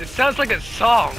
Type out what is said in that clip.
It sounds like a song.